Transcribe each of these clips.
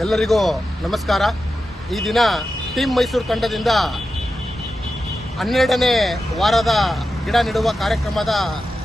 ಎಲ್ಲರಿಗೂ ನಮಸ್ಕಾರ. ಈ ದಿನ ಟೀಮ್ ಮೈಸೂರು ತಂಡದಿಂದ ಹನ್ನೆರಡನೇ ವಾರದ ಗಿಡ ನೆಡುವ ಕಾರ್ಯಕ್ರಮದ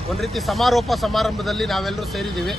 ಒಂದು ರೀತಿ ಸಮಾರೋಪ ಸಮಾರಂಭದಲ್ಲಿ ನಾವೆಲ್ಲರೂ ಸೇರಿದ್ದೀವಿ.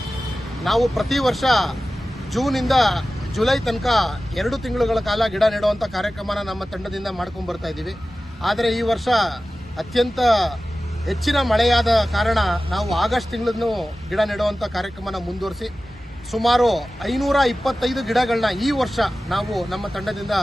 ನಾವು ಪ್ರತಿ ವರ್ಷ ಜೂನಿಂದ ಜುಲೈ ತನಕ ಎರಡು ತಿಂಗಳುಗಳ ಕಾಲ ಗಿಡ ನೆಡುವಂಥ ಕಾರ್ಯಕ್ರಮನ ನಮ್ಮ ತಂಡದಿಂದ ಮಾಡ್ಕೊಂಡು ಬರ್ತಾ ಇದ್ದೀವಿ. ಆದರೆ ಈ ವರ್ಷ ಅತ್ಯಂತ ಹೆಚ್ಚಿನ ಮಳೆಯಾದ ಕಾರಣ ನಾವು ಆಗಸ್ಟ್ ತಿಂಗಳನ್ನು ಗಿಡ ನೆಡುವಂಥ ಕಾರ್ಯಕ್ರಮನ ಮುಂದುವರಿಸಿ ಸುಮಾರು ಐನೂರ ಇಪ್ಪತ್ತೈದು ಗಿಡಗಳನ್ನ ಈ ವರ್ಷ ನಾವು ನಮ್ಮ ತಂಡದಿಂದ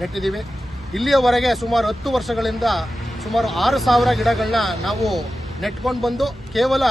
ನೆಟ್ಟಿದ್ದೀವಿ. ಇಲ್ಲಿಯವರೆಗೆ ಸುಮಾರು ಹತ್ತು ವರ್ಷಗಳಿಂದ ಸುಮಾರು ಆರು ಸಾವಿರ ಗಿಡಗಳನ್ನ ನಾವು ನೆಟ್ಕೊಂಡು ಬಂದು ಕೇವಲ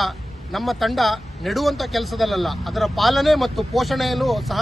ನಮ್ಮ ತಂಡ ನೆಡುವಂಥ ಕೆಲಸದಲ್ಲ ಅದರ ಪಾಲನೆ ಮತ್ತು ಪೋಷಣೆಯಲ್ಲೂ ಸಹ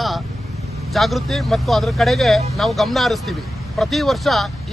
ಜಾಗೃತಿ ಮತ್ತು ಅದರ ಕಡೆಗೆ ನಾವು ಗಮನ ಹರಿಸ್ತೀವಿ. ಪ್ರತಿ ವರ್ಷ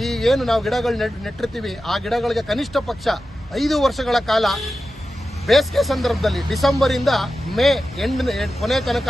ಈ ಏನು ನಾವು ಗಿಡಗಳು ನೆಟ್ ನೆಟ್ಟಿರ್ತೀವಿ, ಆ ಗಿಡಗಳಿಗೆ ಕನಿಷ್ಠ ಪಕ್ಷ ಐದು ವರ್ಷಗಳ ಕಾಲ ಬೇಸಿಗೆ ಸಂದರ್ಭದಲ್ಲಿ ಡಿಸೆಂಬರಿಂದ ಮೇ ಎಂಡ್ ಕೊನೆ ತನಕ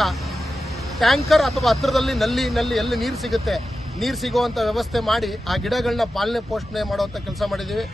ಟ್ಯಾಂಕರ್ ಅಥವಾ ಹತ್ರದಲ್ಲಿ ನಲ್ಲಿ ನಲ್ಲಿ ಎಲ್ಲಿ ನೀರು ಸಿಗುತ್ತೆ, ನೀರು ಸಿಗುವಂತ ವ್ಯವಸ್ಥೆ ಮಾಡಿ ಆ ಗಿಡಗಳನ್ನ ಪಾಲನೆ ಪೋಷಣೆ ಮಾಡುವಂತ ಕೆಲಸ ಮಾಡಿದ್ದೀವಿ.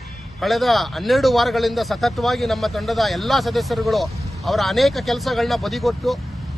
ಕಳೆದ ಹನ್ನೆರಡು ವಾರಗಳಿಂದ ಸತತವಾಗಿ ನಮ್ಮ ತಂಡದ ಎಲ್ಲಾ ಸದಸ್ಯರುಗಳು ಅವರ ಅನೇಕ ಕೆಲಸಗಳನ್ನ ಬದಿಗೊಟ್ಟು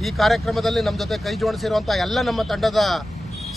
ಈ ಕಾರ್ಯಕ್ರಮದಲ್ಲಿ ನಮ್ಮ ಜೊತೆ ಕೈ ಜೋಡಿಸಿರುವಂಥ ಎಲ್ಲ ನಮ್ಮ ತಂಡದ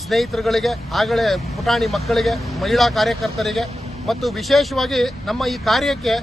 ಸ್ನೇಹಿತರುಗಳಿಗೆ, ಆಗಲೇ ಪುಟಾಣಿ ಮಕ್ಕಳಿಗೆ, ಮಹಿಳಾ ಕಾರ್ಯಕರ್ತರಿಗೆ ಮತ್ತು ವಿಶೇಷವಾಗಿ ನಮ್ಮ ಈ ಕಾರ್ಯಕ್ಕೆ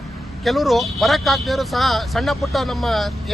ಕೆಲವರು ಬರಕ್ಕಾಗದೇ ಇರೋ ಸಹ ಸಣ್ಣ ಪುಟ್ಟ ನಮ್ಮ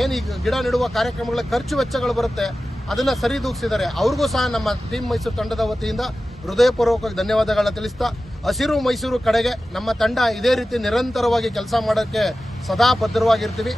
ಏನು ಈ ಗಿಡ ನೆಡುವ ಕಾರ್ಯಕ್ರಮಗಳ ಖರ್ಚು ವೆಚ್ಚಗಳು ಬರುತ್ತೆ, ಅದನ್ನ ಸರಿದೂಗಿಸಿದ್ದಾರೆ ಅವ್ರಿಗೂ ಸಹ ನಮ್ಮ ಟೀಮ್ ಮೈಸೂರು ತಂಡದ ವತಿಯಿಂದ ಹೃದಯಪೂರ್ವಕವಾಗಿ ಧನ್ಯವಾದಗಳನ್ನ ತಿಳಿಸ್ತಾ, ಹಸಿರು ಮೈಸೂರು ಕಡೆಗೆ ನಮ್ಮ ತಂಡ ಇದೇ ರೀತಿ ನಿರಂತರವಾಗಿ ಕೆಲಸ ಮಾಡೋಕ್ಕೆ ಸದಾ ಬದ್ಧವಾಗಿರ್ತೀವಿ.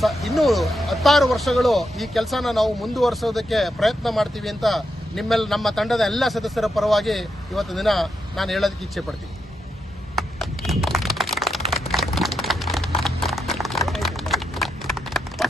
ಸ, ಇನ್ನೂ ಹತ್ತಾರು ವರ್ಷಗಳು ಈ ಕೆಲಸನ ನಾವು ಮುಂದುವರಿಸೋದಕ್ಕೆ ಪ್ರಯತ್ನ ಮಾಡ್ತೀವಿ ಅಂತ ನಿಮ್ಮೆಲ್ಲ ನಮ್ಮ ತಂಡದ ಎಲ್ಲ ಸದಸ್ಯರ ಪರವಾಗಿ ಇವತ್ತು ದಿನ ನಾನು ಹೇಳೋದಕ್ಕೆ ಇಚ್ಛೆ ಪಡ್ತೀನಿ.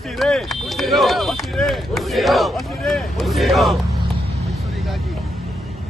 ಉಸಿರು ಉಸಿರು ಉಸಿರು ನಾವು ಮೈಸೂರಿಗಾಗಿ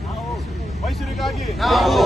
ನಾವು ಮೈಸೂರಿಗಾಗಿ ನಾವು ಮೈಸೂರಿಗಾಗಿ ನಾವು